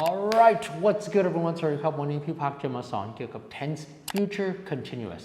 Alright what's good everyone สวัสดีครับ วันนี้พี่พักจะมาสอนเกี่ยวกับ tense future continuous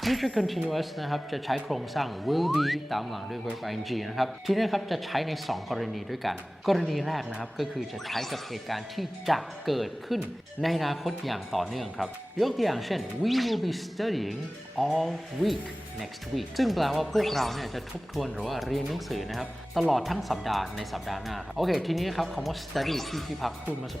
Future continuous นะครับจะใช้โครงสร้าง will be ตามหลังด้วย verb ing นะครับ ทีนี้ครับจะใช้ใน 2 กรณีด้วยกัน กรณีแรกนะครับก็คือจะใช้กับเหตุการณ์ที่จะเกิดขึ้นในอนาคตอย่างต่อเนื่องครับ ยกตัวอย่างเช่น we will be studying all week next week ซึ่งแปลว่าพวกเราเนี่ยจะทบทวนหรือว่าเรียนหนังสือนะครับ ตลอดทั้งสัปดาห์ในสัปดาห์หน้าครับ โอเค ทีนี้ครับคำว่า study ที่พี่พักพูดมาสัก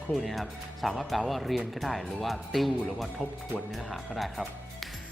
ครู่นี้นะครับ สามารถแปลว่าเรียนก็ได้ หรือว่าติวหรือว่าทบทวนเนื้อหาก็ได้ครับ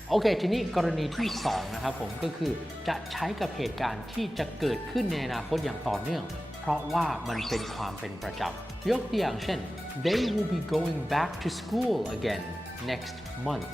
โอเค ทีนี้กรณีที่ 2 นะครับผมก็คือจะใช้กับเหตุการณ์ที่จะเกิดขึ้นในอนาคตอย่างต่อเนื่อง เพราะว่ามันเป็นความเป็นประจำยกตัวอย่างเช่น they will be going back to school again next month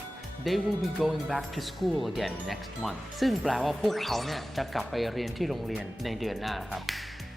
they will be going back to school again next month ซึ่งแปลว่าพวกเขาเนี่ยจะกลับไปเรียนที่โรงเรียนในเดือนหน้าครับ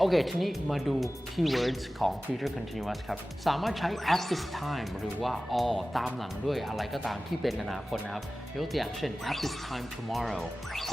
โอเค ทีนี้มาดู keywords ของ future continuous ครับ สามารถใช้ at this time หรือว่า all ตามหลังด้วยอะไรก็ตามที่เป็นอนาคตนะครับยกตัวอย่างเช่น at this time tomorrow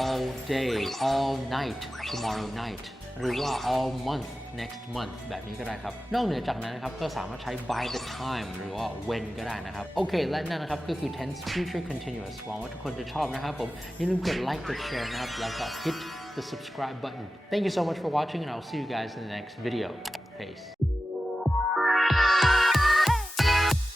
all day all night tomorrow night หรือว่า all month next month แบบนี้ก็ได้ครับ นอกเหนือจากนั้นนะครับ ก็สามารถใช้ by the time หรือว่า when ก็ได้นะครับ โอเค และนั่นนะครับ ก็คือ tense future continuous หวังว่าทุกคนจะชอบนะครับผม อย่าลืมกด like กด share นะครับ แล้วก็ hit the subscribe button. Thank you so much for watching and I'll see you guys in the next video. Peace.